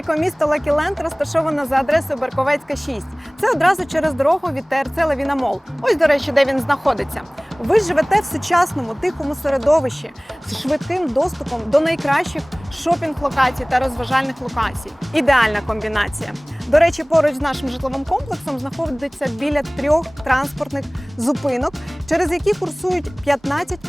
Екомісто Лакіленд розташовано за адресою Берковецька 6. Це одразу через дорогу від ТРЦ Лавіна Мол. Ось, до речі, де він знаходиться. Ви живете в сучасному тихому середовищі з швидким доступом до найкращих шопінг-локацій та розважальних локацій. Ідеальна комбінація. До речі, поруч з нашим житловим комплексом знаходиться біля трьох транспортних зупинок, через які курсують 15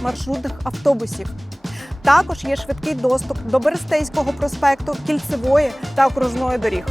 маршрутних автобусів. Також є швидкий доступ до Берестейського проспекту, кільцевої та окружної доріг.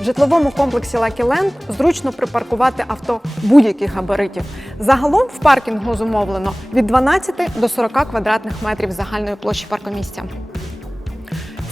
В житловому комплексі Land зручно припаркувати авто будь-яких габаритів. Загалом в паркінгу зумовлено від 12 до 40 квадратних метрів загальної площі паркомісця.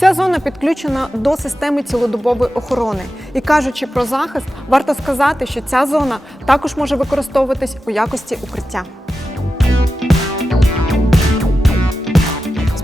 Ця зона підключена до системи цілодобової охорони. І кажучи про захист, варто сказати, що ця зона також може використовуватись у якості укриття.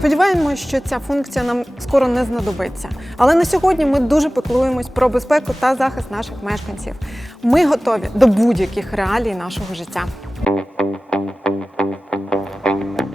Сподіваємося, що ця функція нам скоро не знадобиться. Але на сьогодні ми дуже піклуємось про безпеку та захист наших мешканців. Ми готові до будь-яких реалій нашого життя.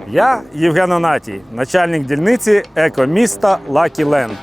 Я Євген Онатій, начальник дільниці екоміста Лакі Ленд.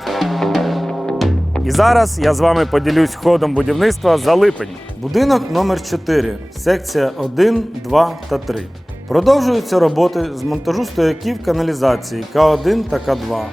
І зараз я з вами поділюсь ходом будівництва за липень. Будинок номер 4 секція 1, 2 та 3. Продовжуються роботи з монтажу стояків каналізації К1 та К2,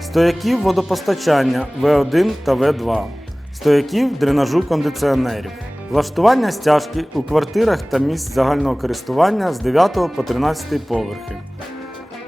стояків водопостачання В1 та В2, стояків дренажу кондиціонерів, влаштування стяжки у квартирах та місць загального користування з 9 по 13 поверхи.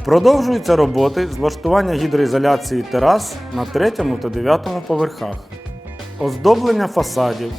Продовжуються роботи з влаштування гідроізоляції терас на 3 та 9 поверхах оздоблення фасадів,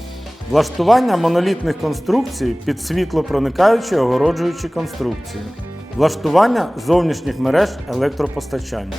влаштування монолітних конструкцій під світлопроникаючі огороджуючі конструкції, влаштування зовнішніх мереж електропостачання.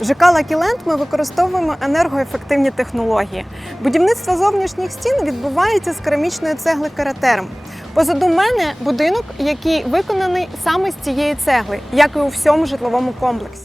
В ЖК Land ми використовуємо енергоефективні технології. Будівництво зовнішніх стін відбувається з керамічної цегли Каратерм. Позаду мене будинок, який виконаний саме з цієї цегли, як і у всьому житловому комплексі.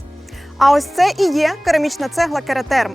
А ось це і є керамічна цегла Кератерм,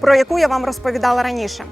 про яку я вам розповідала раніше.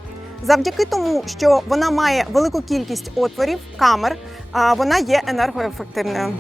Завдяки тому, що вона має велику кількість отворів, камер, вона є енергоефективною.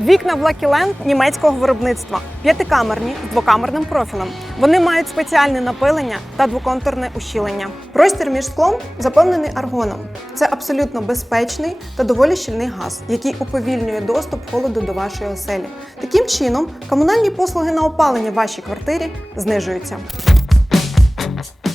Вікна в Land німецького виробництва, п'ятикамерні з двокамерним профілем. Вони мають спеціальне напилення та двоконтурне ущілення. Простір між склом заповнений аргоном. Це абсолютно безпечний та доволі щільний газ, який уповільнює доступ холоду до вашої оселі. Таким чином, комунальні послуги на опалення в вашій квартирі знижуються.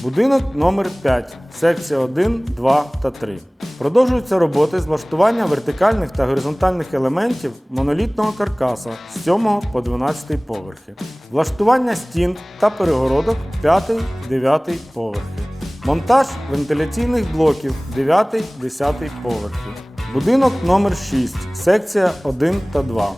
Будинок номер 5 секція 1, 2 та 3. Продовжуються роботи з влаштування вертикальних та горизонтальних елементів монолітного каркаса з 7 по 12 поверхи, влаштування стін та перегородок 5, 9 поверхи, монтаж вентиляційних блоків 9, 10 поверхи. Будинок номер 6 секція 1 та 2.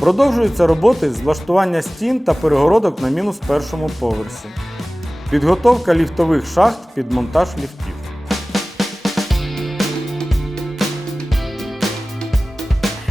Продовжуються роботи з влаштування стін та перегородок на мінус першому поверсі. Підготовка ліфтових шахт під монтаж ліфтів.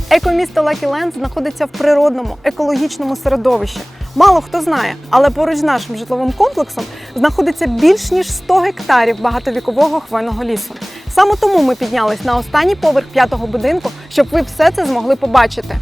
Екомісто Land знаходиться в природному екологічному середовищі. Мало хто знає, але поруч з нашим житловим комплексом знаходиться більш ніж 100 гектарів багатовікового хвойного лісу. Саме тому ми піднялись на останній поверх п'ятого будинку, щоб ви все це змогли побачити.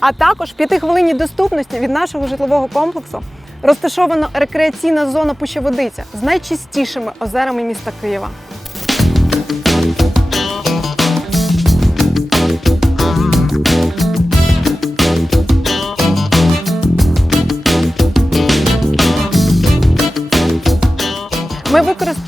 А також в п'ятихвилинній доступності від нашого житлового комплексу розташована рекреаційна зона Пущеводиця з найчистішими озерами міста Києва.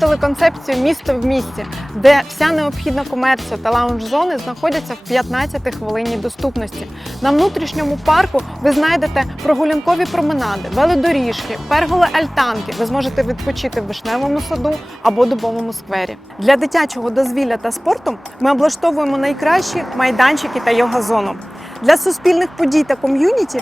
Ми концепцію місто в місті, де вся необхідна комерція та лаунж-зони знаходяться в 15 хвилинній доступності. На внутрішньому парку ви знайдете прогулянкові променади, велодоріжки, перголи альтанки. Ви зможете відпочити в вишневому саду або дубовому сквері. Для дитячого дозвілля та спорту ми облаштовуємо найкращі майданчики та йога-зону. Для суспільних подій та ком'юніті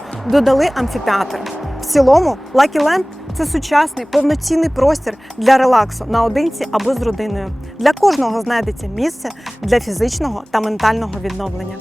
додали амфітеатр. В цілому, Lucky Land – це сучасний повноцінний простір для релаксу наодинці або з родиною. Для кожного знайдеться місце для фізичного та ментального відновлення.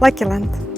Лакіленд.